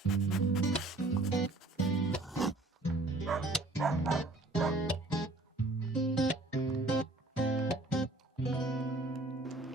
ร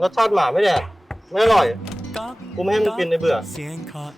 สชาติหมาไม่แดกไม่อร่อย กูไม่ให้มึงกินในเบื่อ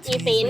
อีฟิน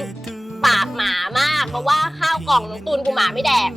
ปากหมามาก เพราะว่าข้าวกล่องน้องตูนกูหมาไม่แดก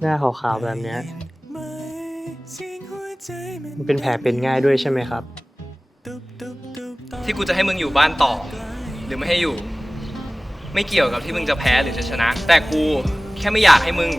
หน้าขาวๆแบบเนี้ยมันเป็นแผลเป็นง่ายด้วยใช่ไหมครับ ที่กูจะให้มึงอยู่บ้านต่อ หรือไม่ให้อยู่ ไม่เกี่ยวกับที่มึงจะแพ้หรือจะชนะ แต่กูแค่ไม่อยากให้มึง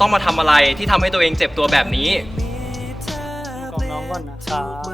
ต้องมาทำอะไรที่ทำให้ตัวเองเจ็บตัวแบบนี้ กองน้องก่อนนะครับ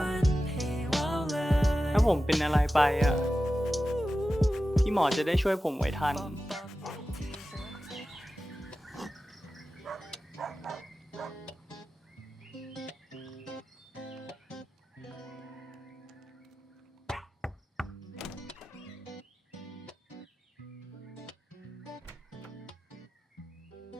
ถ้าผมเป็นอะไรไปอะพี่หมอจะได้ช่วยผมไว้ทัน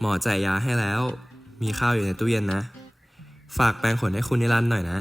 หมอจ่ายยาให้แล้ว มีข้าวอยู่ในตู้เย็นนะ ฝากแปรงขนให้คุณนิรันดร์หน่อยนะ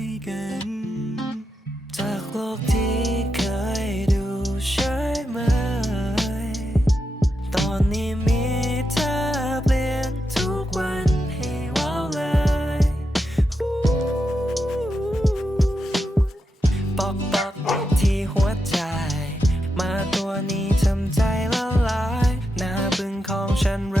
ฉันเริ่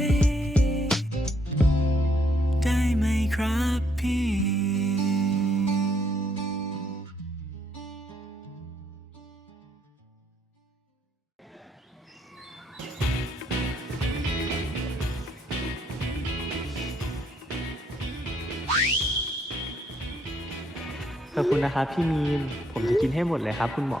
คุณนะครับพี่มีน ผมจะกินให้หมดเลยครับคุณหมอ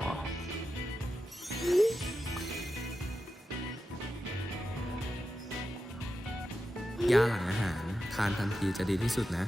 ยาหลังอาหาร ทานทันทีจะดีที่สุดนะ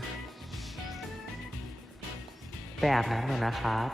ไปอาบน้ำหน่อยนะครับ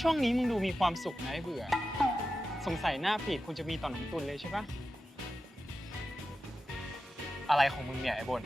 ช่วงนี้มึงดูมีความสุขนะไอ้เบื่อ สงสัยหน้าฟีดคุณจะมีต่อหนังตุนเลยใช่ปะอะไรของมึงเนี่ยไอ้บน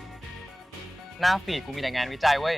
หน้าฟีดกูมีแต่งานวิจัยเว้ย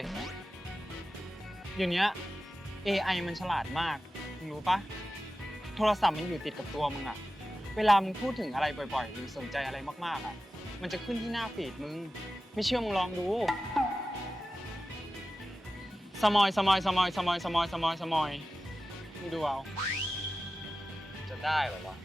เดี๋ยวนี้ AI มันฉลาดมาก มึงรู้ปะ โทรศัพท์มันอยู่ติดกับตัวมึงอะเวลามึงพูดถึงอะไรบ่อยๆ หรือสนใจอะไรมากๆอะมันจะขึ้นที่หน้าฟีดมึง ไม่เชื่อมึงลองดู สมอย สมอย สมอย สมอย สมอย สมอย สมอยมึงดูเอา จะได้เหรอวะ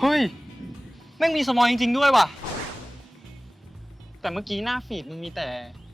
เฮ้ย แม่งมีสมอยจริงๆด้วยว่ะ แต่เมื่อกี้หน้าฟีดมึงมีแต่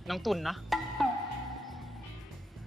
น้องตุนนะ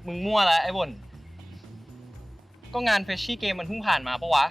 มึงมั่วแล้วไอ้บน ก็งานเฟชชี่เกมมันเพิ่งผ่านมาปะวะ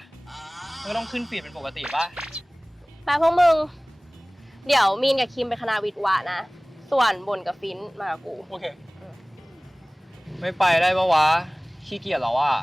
มันก็ต้องขึ้นฟีดเป็นปกติปะไปพวกมึง เดี๋ยวมีนกับคิมไปคณะวิทย์วะนะ ส่วนบนกับฟินมากับกู โอเค ไม่ไปได้ปะวะ ขี้เกียจแล้วอะ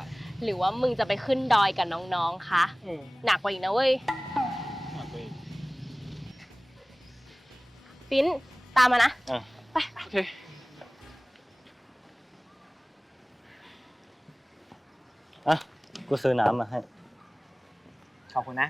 หรือว่ามึงจะไปขึ้นดอยกับน้องๆ คะอืมหนักกว่าอีกนะเว้ย ฟินตามมานะโอเค อะ กูซื้อน้ำมาให้ ขอบคุณนะ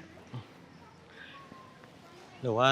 หรือว่า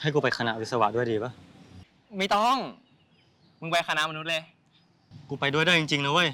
ให้กูไปคณะวิศวะด้วยดีปะไม่ต้อง มึงไปคณะมนุษย์เลย กูไปด้วยได้จริงๆนะเว้ย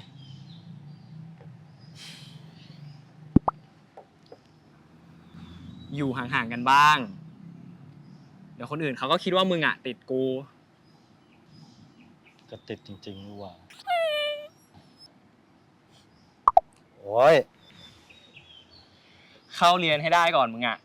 อยู่ห่างๆกันบ้าง เดี๋ยวคนอื่นเขาก็คิดว่ามึงอะติดกู ก็ติดจริงๆนี่หว่าโอ้ย เข้าเรียนให้ได้ก่อนมึงอะ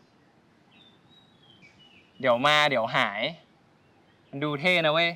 เดี๋ยวมาเดี๋ยวหาย มันดูเท่นะเว้ย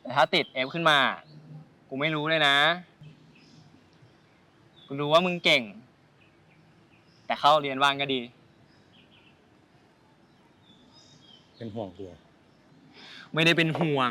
แต่ถ้าติดเอฟขึ้นมา กูไม่รู้เลยนะ กูรู้ว่ามึงเก่ง แต่เข้าเรียนบ้างก็ดี เป็นห่วงกูไม่ได้เป็นห่วง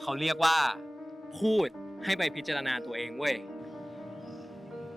เขาเรียกว่า พูดให้ไปพิจารณาตัวเองเว้ย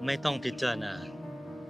ไม่ต้องพิจารณา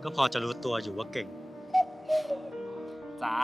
ก็พอจะรู้ตัวอยู่ว่าเก่ง จ้า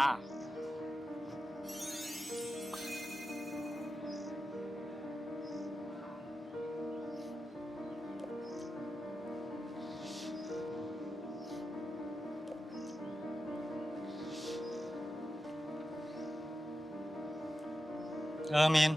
เออมีน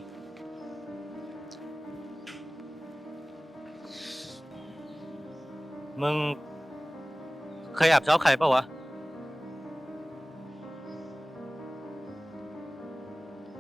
มึง เคยแอบชอบใครเปล่าวะ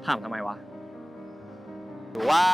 ถามทำไมวะ หรือว่า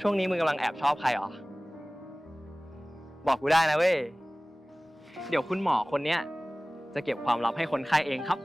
ช่วงนี้มึงกำลังแอบชอบใครเหรอ บอกกูได้นะเว้ย เดี๋ยวคุณหมอคนเนี้ย จะเก็บความลับให้คนไข้เองครับ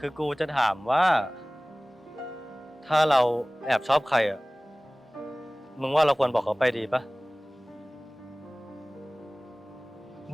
คือกูจะถามว่า ถ้าเราแอบชอบใครอะ มึงว่าเราควรบอกเขาไปดีปะ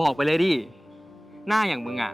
บอกไปเลยดิ หน้าอย่างมึงอะ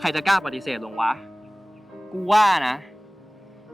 ใครจะกล้าปฏิเสธลงวะ กูว่านะ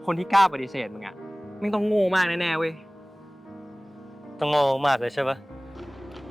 คนที่กล้าปฏิเสธมึงอะไม่ต้องโง่มากแน่ๆเว้ย ต้องโง่มากเลยใช่ปะ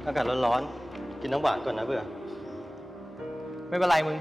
อากาศร้อนๆ กินน้ำหวานก่อนนะเบื่อ ไม่เป็นไรมึง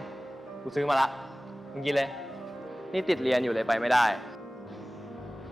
กูซื้อมาละ มึงกินเลย นี่ติดเรียนอยู่เลยไปไม่ได้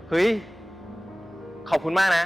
เฮ้ย ขอบคุณมากนะ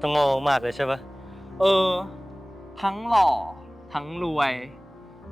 ต้องโง่มากเลยใช่ปะเออ ทั้งหล่อ ทั้งรวย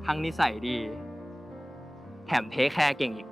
ทั้งนิสัยดี แถมเทคแคร์เก่งอีก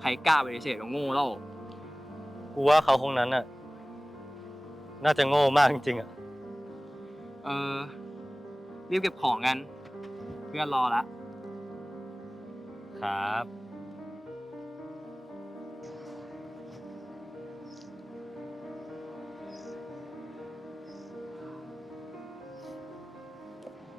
ใครกล้าปฏิเสธก็โง่แล้ว กูว่าเขาคงนั้นอะ น่าจะโง่มากจริงๆอะ เออ รีบเก็บของกัน เพื่อนรอละครับ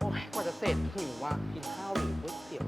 โอ้ยกว่าจะเสร็จหิวว่ากินข้าวหรือก๋วยเตี๋ยว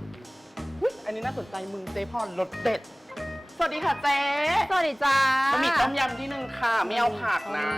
อุ๊ยอันนี้น่าสนใจมึงเจ๊พรรสเด็ด สวัสดีค่ะเจ๊สวัสดีจ้าบะหมี่ต้มยำที่หนึ่งค่ะ ไม่เอาผักนะ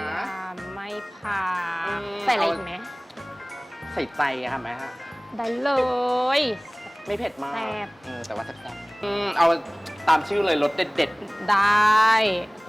ไม่ผักอืมใส่อะไรอีกไหมใส่ใจอะค่ะแม่ฮะได้เลย ไม่เผ็ดมากแซ่บเออแต่ว่าแซ่บๆอืมเอาตามชื่อเลยรสเด็ดเด็ดได้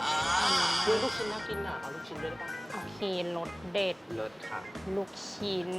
ๆคือลูกชิ้นน่ากินอะ เอาลูกชิ้นด้วยได้ปะโอเครสเด็ดเลิศค่ะ ลูกชิ้น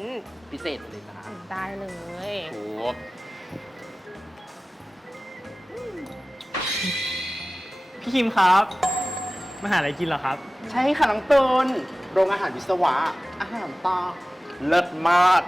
พิเศษเลยจ้าได้เลยถูกพี่คิมครับ มาหาอะไรกินเหรอครับ ใช่ค่ะน้องตูน โรงอาหารวิศวะ อาหารตาเลิศมาก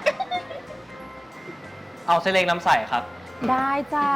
เอาเส้นเล็กน้ำใสครับ ได้จ้า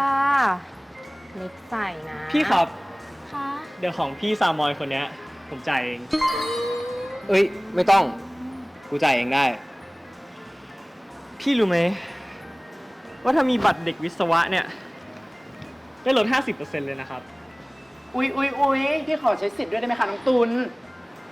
เล็กใส่นะพี่ครับ ค่ะเดี๋ยวของพี่ซามอยคนเนี้ย ผมจ่ายเอง เอ้ย ไม่ต้อง กูจ่ายเองได้ พี่รู้ไหม ว่าถ้ามีบัตรเด็กวิศวะเนี่ย ได้ลด 50%เลยนะครับ อุ๊ยอุ๊ยอุ๊ยพี่ขอใช้สิทธิ์ด้วยได้ไหมคะน้องตูน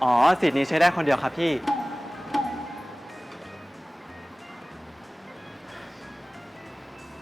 อ๋อ สิทธิ์นี้ใช้ได้คนเดียวครับพี่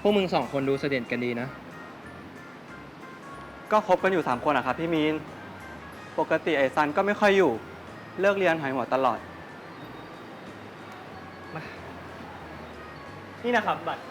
พวกมึงสองคนดูเสด็จกันดีนะ ก็คบกันอยู่3คนอะครับพี่มีน ปกติไอ้ซันก็ไม่ค่อยอยู่ เลิกเรียนหายหัวตลอด นี่นะครับบัตร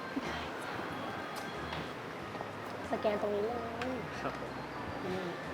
สแกนตรงนี้เลย ครับผมอีเม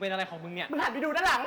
เป็นอะไรของมึงเนี่ย มึงหันไปดูด้านหลัง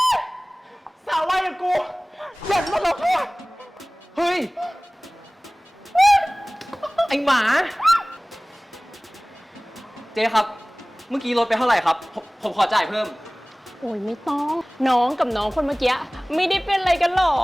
าวสาววอย่างกูหล่นมาลงโทษเฮ้ย ไอหมา เจ๊ครับ เมื่อกี้รถไปเท่าไหร่ครับ ผมผมขอจ่ายเพิ่ม โอ้ยไม่ต้อง น้องกับน้องคนเมื่อกี้ไม่ได้เป็นอะไรกันหรอ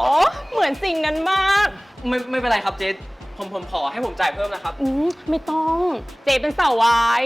เหมือนสิ่งนั้นมาก ไม่ไม่เป็นไรครับเจ๊ ผมผมขอให้ผมจ่ายเพิ่มนะครับ อืมไม่ต้อง เจเป็นสาววาย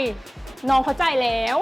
น้องเขาใจายแล้ว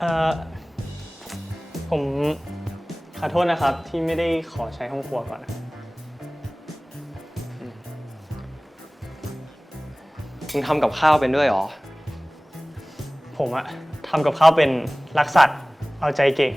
เอ่อ ผมขอโทษนะครับที่ไม่ได้ขอใช้ห้องครัวก่อนนะมึงทำกับข้าวเป็นด้วยเหรอ ผมอะทำกับข้าวเป็นรักสัตว์เอาใจเก่ง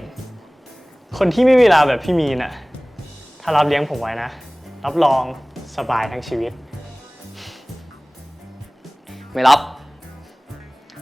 คนที่ไม่มีเวลาแบบพี่มีนอะถ้ารับเลี้ยงผมไว้นะ รับรองสบายทั้งชีวิต ไม่รับ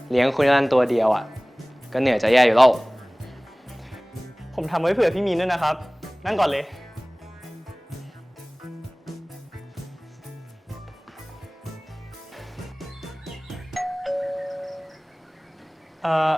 เลี้ยงคุณนันตัวเดียวอะ ก็เหนื่อยจะแย่อยู่แล้ว ผมทำไว้เผื่อพี่มีนด้วยนะครับ นั่งก่อนเลย เอ่อ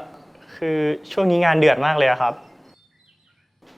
คือช่วงนี้งานเดือดมากเลยอะครับ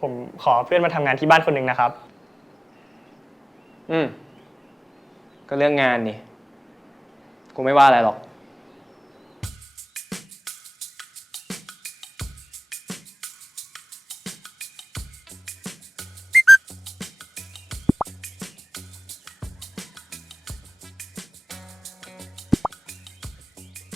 ผมขอเพื่อนมาทำงานที่บ้านคนหนึ่งนะครับ อืม ก็เรื่องงานนี่ กูไม่ว่าอะไรหรอก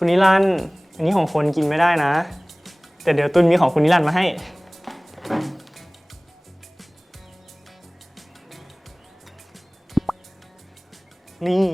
คุณนิรันดร์อันนี้ของคนกินไม่ได้นะ แต่เดี๋ยวตุนมีของคุณนิรันดร์มาให้ นี่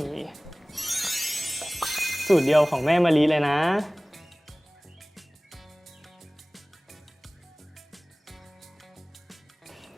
สูตรเดียวของแม่มะลิเลยนะ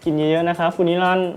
กินเยอะๆนะครับคุณนิรันดร์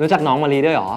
รู้จักน้องมารีด้วยเหรอ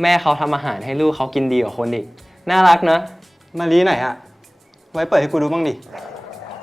แม่เขาทำอาหารให้ลูกเขากินดีกว่าคนอีก น่ารักนะ มาลีไหนอะไว้เปิดให้กูดูบ้างดิ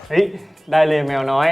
เฮ้ย ได้เลยแมวน้อย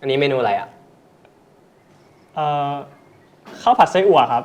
อันนี้เมนูอะไรอะ เอ่อข้าวผัดไส้อั่วครับ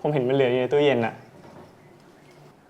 ผมเห็นมันเหลืออยู่ในตู้เย็นอะ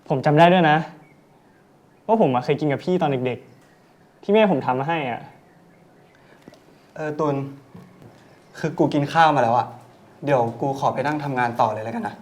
ผมจำได้ด้วยนะ ว่าผมอะเคยกินกับพี่ตอนเด็กๆ ที่แม่ผมทำมาให้อะเออตุน คือกูกินข้าวมาแล้วอะเดี๋ยวกูขอไปนั่งทำงานต่อเลยแล้วกันนะ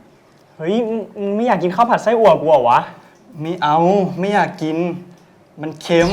เฮ้ยมึงมึงไม่อยากกินข้าวผัดไส้อั่วกูเหรอวะ ไม่เอา ไม่อยากกิน มันเค็ม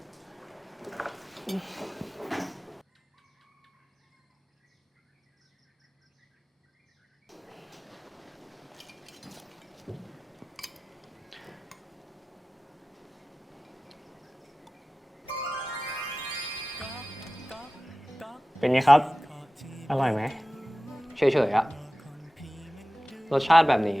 สชาติแบบนี้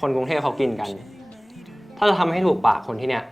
คนกรุงเทพเขากินกัน ถ้าจะทำให้ถูกปากคนที่เนี่ย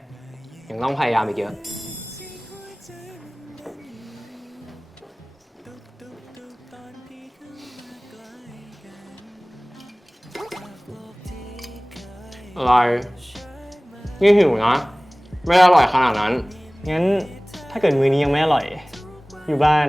ยังต้องพยายามอีกเยอะ อะไร นี่หิวนะ ไม่อร่อยขนาดนั้น งั้นถ้าเกิดมือนี้ยังไม่อร่อย อยู่บ้าน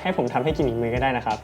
ให้ผมทำให้กินอีกมือก็ได้นะครับ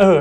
เออ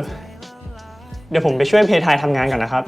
เดี๋ยวผมไปช่วยเพทายทำงานก่อนนะครับ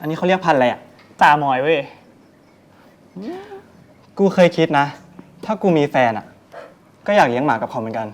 อันนี้เขาเรียกพันธุ์อะไรอะตามอยเว้ย กูเคยคิดนะ ถ้ากูมีแฟนอะก็อยากเลี้ยงหมากับเขาเหมือนกัน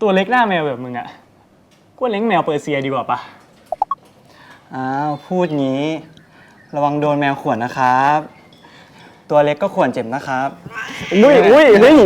ตัวเล็กหน้าแมวแบบมึงอะกูว่าเลี้ยงแมวเปอร์เซียดีกว่าปะ อ้าวพูดงี้ ระวังโดนแมวข่วนนะครับ ตัวเล็กก็ข่วนเจ็บนะครับ อุ้ยอุ้ยเฮ้ย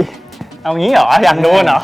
เอางี้เหรออยากโดนเหรอ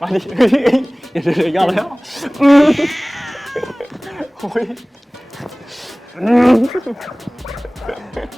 มาดิเฮ้ยเดี๋ยวเดี๋ยวเดี๋ยวยอมแล้วอืมโอ้ย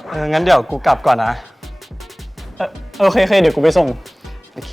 เอองั้นเดี๋ยวกูกลับก่อนนะเออโอเคโอเคเดี๋ยวกูไปส่ง โอเค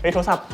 เฮ้ยโทรศัพท์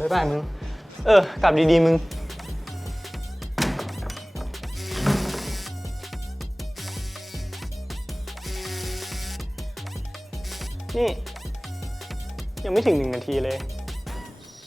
บ๊ายบายมึง เออ กลับดีๆมึงนี่ ยังไม่ถึงหนึ่งนาทีเลย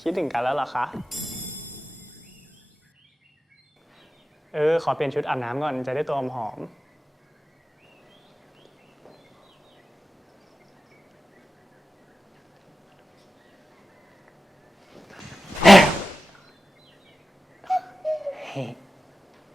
คิดถึงกันแล้วเหรอคะ เออ ขอเปลี่ยนชุดอาบน้ำก่อนจะได้ตัวหอมๆ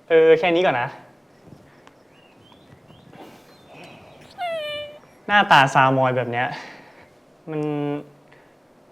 เออแค่นี้ก่อนนะ หน้าตาซาวมอยแบบเนี้ย มัน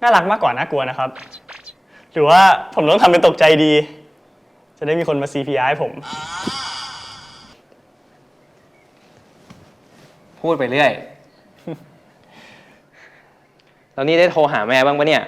น่ารักมากกว่าน่ากลัวนะครับ หรือว่าผมต้องทำเป็นตกใจดี จะได้มีคนมา CPR ให้ผม พูดไปเรื่อย แล้วนี่ได้โทรหาแม่บ้างปะเนี่ย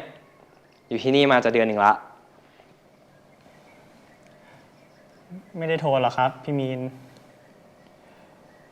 อยู่ที่นี่มาจะเดือนหนึ่งละ ไม่ได้โทรหรอกครับ พี่มีน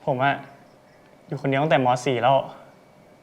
ผมอะอยู่คนเดียวตั้งแต่ม .4 แล้ว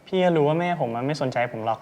พี่ก็รู้ว่าแม่ผมอะไม่สนใจผมหรอก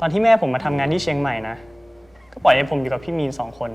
ตอนที่แม่ผมมาทำงานที่เชียงใหม่นะ ก็ปล่อยให้ผมอยู่กับพี่มีนสองคน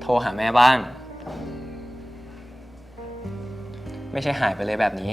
โทรหาแม่บ้าง ไม่ใช่หายไปเลยแบบนี้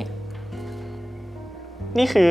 นี่คือ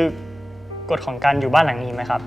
กฎของการอยู่บ้านหลังนี้ไหมครับ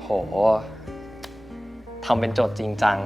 โหทำเป็นโจทย์จริงจัง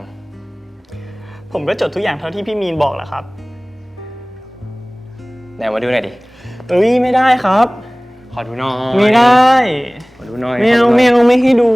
ผมก็จดทุกอย่างเท่าที่พี่มีนบอกแหละครับ ไหนมาดูหน่อยดิเอ้ยไม่ได้ครับ ขอดูหน่อยไม่ได้ขอดูหน่อยไม่เอาขดูหน่ไม่อยเอาไม่ให้ดู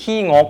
ขี้งก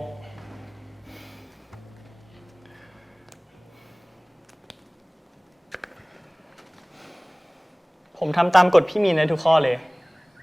ผมทำตามกฎพี่มีนในทุกข้อเลย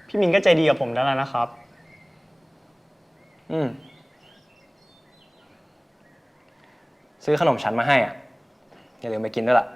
พี่มีนก็ใจดีกับผมแล้วนะครับ อืม ซื้อขนมชั้นมาให้อะ อย่าลืมไปกินด้วยล่ะ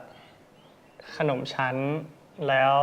ขนมชั้นแล้ว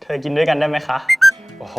เธอกินด้วยกันได้ไหมคะ โอ้โห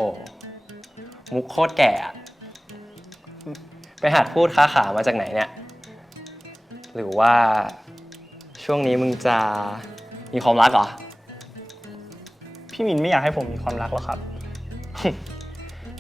มุกโคตรแก่อะไปหัดพูดค้าขามาจากไหนเนี่ย หรือว่าช่วงนี้มึงจะมีความรักเหรอ พี่มินไม่อยากให้ผมมีความรักหรอกครับ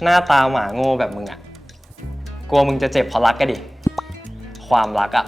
หน้าตาหมาโง่แบบมึงอะกลัวมึงจะเจ็บเพราะรักก็ดิ ความรักอะ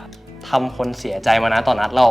ทำคนเสียใจมานะตอนนัดเรา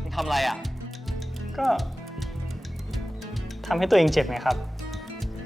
มึงทำอะไรอะก็ทำให้ตัวเองเจ็บไงครับ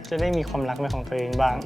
จะได้มีความรักเป็นของตัวเองบ้าง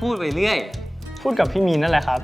พูดไปเรื่อย พูดกับพี่มีนนั่นแหละครับ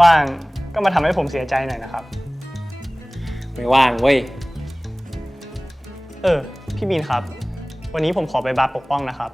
ว่างๆ ก็มาทำให้ผมเสียใจหน่อยนะครับ ไม่ว่างเว้ย เออ พี่มีนครับ วันนี้ผมขอไปบาร์ปกป้องนะครับ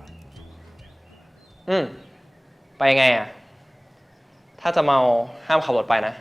อืม ไปไงอะถ้าจะเมาห้ามขับรถไปนะ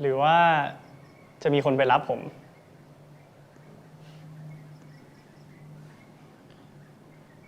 หรือว่าจะมีคนไปรับผม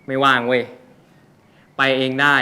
ไม่ว่างเว้ย ไปเองได้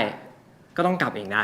ก็ต้องกลับเองได้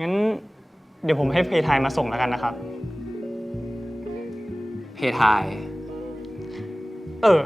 งั้นเดี๋ยวผมให้เพทายมาส่งแล้วกันนะครับ เพทาย เออ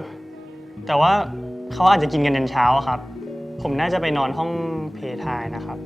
แต่ว่าเขาอาจจะกินกันยันเช้าอะครับ ผมน่าจะไปนอนห้องเพทายนะครับ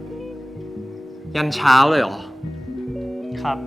ยันเช้าเลยเหรอ ครับ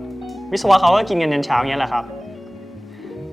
วิศวะเขาก็กินกันยันเช้าอย่างเงี้ยแหละครับ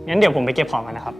งั้นเดี๋ยวผมไปเก็บของกันนะครับ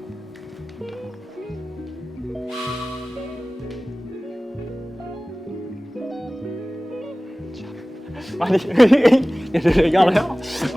มาดิเฮ้ยเฮ้ยเดี๋ยวเดี๋ยวเดี๋ยวยอมแล้ว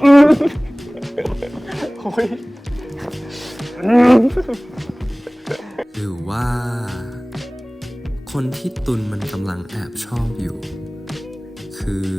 อืมโอ้ย หรือว่า คนที่ตุนมันกำลังแอบชอบอยู่ คือ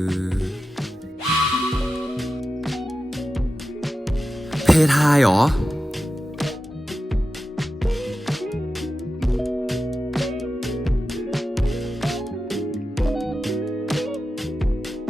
เพทายเหรอ